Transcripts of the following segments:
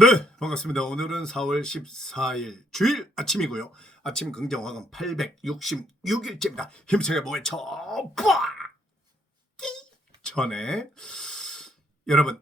네, 반갑습니다. 오늘은 4월 14일 주일 아침이고요. 아침 긍정화금 866일째입니다. 힘차게 모에 쳐, 빠! 전에 여러분,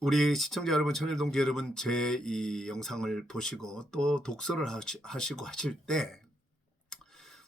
우리 시청자 여러분, 천일동지 여러분, 제 이 영상을 보시고 또 독서를 하시, 하시 고 하실 때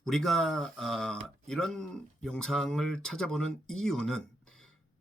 우리가 아, 이런 영상을 찾아보는 이유는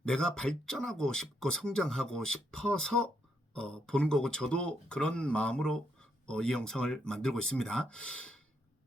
내가 발전하고 싶고 성장하고 싶어서 어, 보는 거고 저도 그런 마음으로 어, 이 영상을 만들고 있습니다.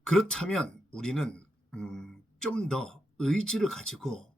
그렇다면 우리는 음, 좀 더 의지를 가지고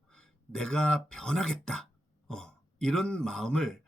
내가 변하겠다 어, 이런 마음을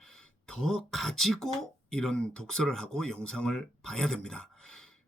더 가지고 이런 독서를 하고 영상을 봐야 됩니다.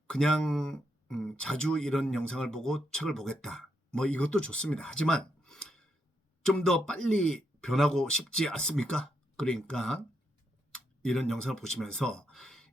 그냥 음, 자주 이런 영상을 보고 책을 보겠다. 뭐 이것도 좋습니다. 하지만 좀 더 빨리 변하고 싶지 않습니까? 그러니까 이런 영상을 보시면서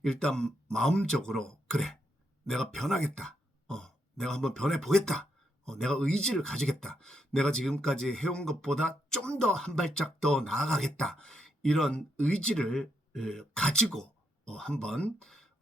일단 마음적으로 그래 내가 변하겠다. 어, 내가 한번 변해 보겠다. 어, 내가 의지를 가지겠다. 내가 지금까지 해온 것보다 좀 더 한 발짝 더 나아가겠다. 이런 의지를 에, 가지고 어, 한번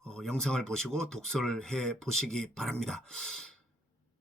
어, 영상을 보시고 독서를 해 보시기 바랍니다.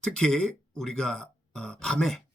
특히 우리가 어, 밤에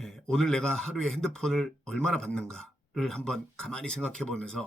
예, 오늘 내가 하루에 핸드폰을 얼마나 받는가를 한번 가만히 생각해 보면서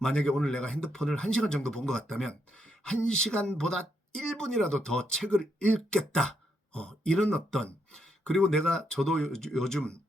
만약에 오늘 내가 핸드폰을 1시간 정도 본 것 같다면 1시간보다 1분이라도 더 책을 읽겠다. 어, 이런 어떤 그리고 내가 저도 요- 요즘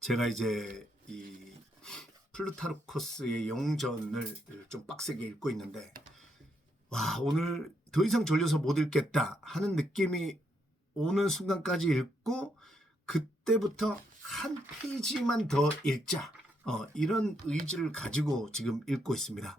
제가 이제 이 플루타르코스의 영전을 좀 빡세게 읽고 있는데 와 오늘 더 이상 졸려서 못 읽겠다 하는 느낌이 오는 순간까지 읽고 그때부터 한 페이지만 더 읽자 어, 이런 의지를 가지고 지금 읽고 있습니다.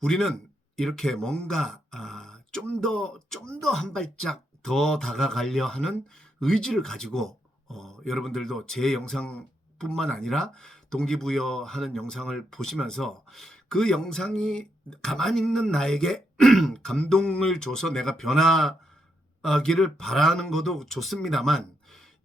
우리는 이렇게 뭔가 아, 좀더 좀 더 한 발짝 더 다가가려 하는 의지를 가지고 어, 여러분들도 제 영상뿐만 아니라 동기부여하는 영상을 보시면서 그 영상이 가만히 있는 나에게 감동을 줘서 내가 변하기를 바라는 것도 좋습니다만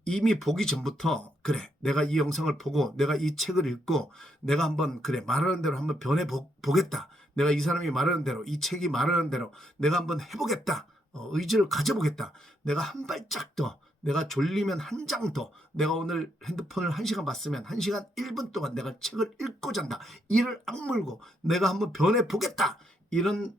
이미 보기 전부터 그래 내가 이 영상을 보고 내가 이 책을 읽고 내가 한번 그래 말하는 대로 한번 변해 보, 보겠다. 내가 이 사람이 말하는 대로 이 책이 말하는 대로 내가 한번 해보겠다. 어, 의지를 가져보겠다. 내가 한 발짝 더 내가 졸리면 한 장 더 내가 오늘 핸드폰을 한 시간 봤으면 한 시간 1분 동안 내가 책을 읽고 잔다. 이를 악물고 내가 한번 변해 보겠다. 이런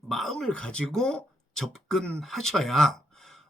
마음을 가지고 접근하셔야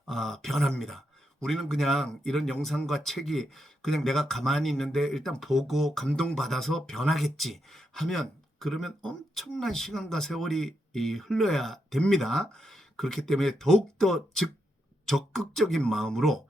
아, 변합니다. 우리는 그냥 이런 영상과 책이 그냥 내가 가만히 있는데 일단 보고 감동받아서 변하겠지 하면 그러면 엄청난 시간과 세월이 이 흘러야 됩니다. 그렇기 때문에 더욱더 즉, 적극적인 마음으로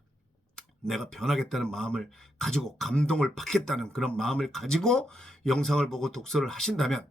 내가 변하겠다는 마음을 가지고 감동을 받겠다는 그런 마음을 가지고 영상을 보고 독서를 하신다면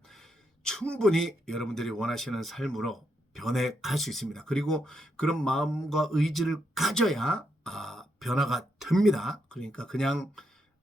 충분히 여러분들이 원하시는 삶으로 변해 갈 수 있습니다. 그리고 그런 마음과 의지를 가져야 아, 변화가 됩니다. 그러니까 그냥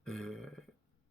에,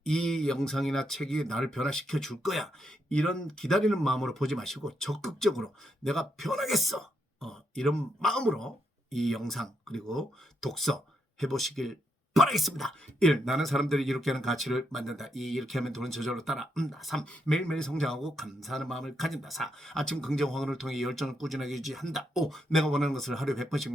이 영상이나 책이 나를 변화시켜 줄 거야. 이런 기다리는 마음으로 보지 마시고 적극적으로 내가 변하겠어. 어, 이런 마음으로 이 영상 그리고 독서 해보시길 바라겠습니다. 1. 나는 사람들이 이렇게 하는 가치를 만든다. 2. 이렇게 하면 돈은 저절로 따라온다. 3. 매일매일 성장하고 감사하는 마음을 가진다. 4. 아침 긍정 황혼을 통해 열정을 꾸준하게 유지한다. 5. 내가 원하는 것을 하루에 100번씩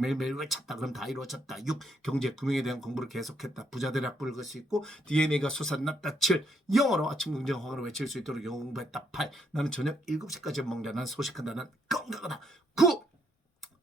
매일매일 외쳤다. 그럼 다 이루어졌다. 6. 경제, 금융에 대한 공부를 계속했다. 부자들의 악보를 걸수 있고 DNA가 솟아났다. 7. 영어로 아침 긍정 황혼을 외칠 수 있도록 영어 공부했다. 8. 나는 저녁 7시까지 먹는다. 난 소식한다. 난 건강하다. 9.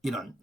이런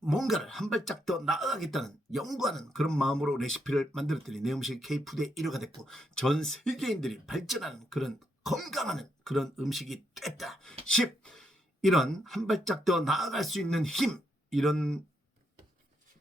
뭔가를 한 발짝 더 나아가겠다는 연구하는 그런 마음으로 레시피를 만들었더니 내 음식이 K푸드의 1위가 됐고 전 세계인들이 발전하는 그런 건강하는 그런 음식이 됐다. 10. 이런 한 발짝 더 나아갈 수 있는 힘 이런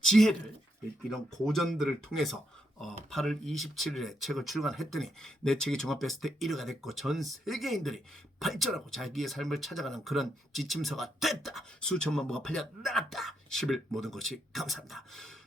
지혜를 이런 고전들을 통해서 어, 8월 27일에 책을 출간했더니 내 책이 종합 베스트 1위가 됐고 전 세계인들이 발전하고 자기의 삶을 찾아가는 그런 지침서가 됐다. 수천만 부가 팔려 나갔다. 10일 모든 것이 감사합니다.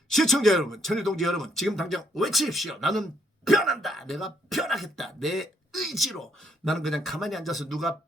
시청자 여러분, 천일동지 여러분, 지금 당장 외치십시오. 나는 변한다. 내가 변하겠다. 내 의지로 나는 그냥 가만히 앉아서 누가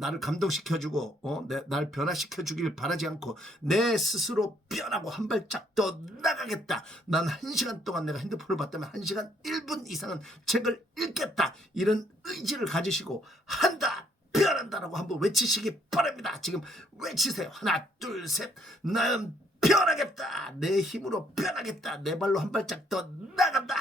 나를 감동시켜주고 어? 내, 날 변화시켜주길 바라지 않고 내 스스로 변하고 한 발짝 더 나가겠다. 난 한 시간 동안 내가 핸드폰을 봤다면 한 시간 1분 이상은 책을 읽겠다. 이런 의지를 가지시고 한다. 변한다. 변한다라고 한번 외치시기 바랍니다. 지금 외치세요. 하나, 둘, 셋. 나는 변하겠다. 내 힘으로 변하겠다. 내 발로 한 발짝 더 나간다.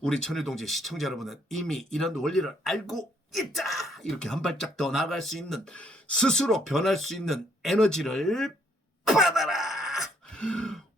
우리 천일동지 시청자 여러분은 이미 이런 원리를 알고 있다. 이렇게 한 발짝 더 나아갈 수 있는 스스로 변할 수 있는 에너지를 받아라.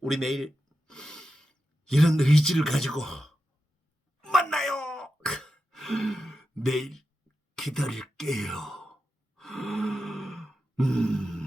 우리 내일 이런 의지를 가지고 만나요. 내일 기다릴게요. Mm.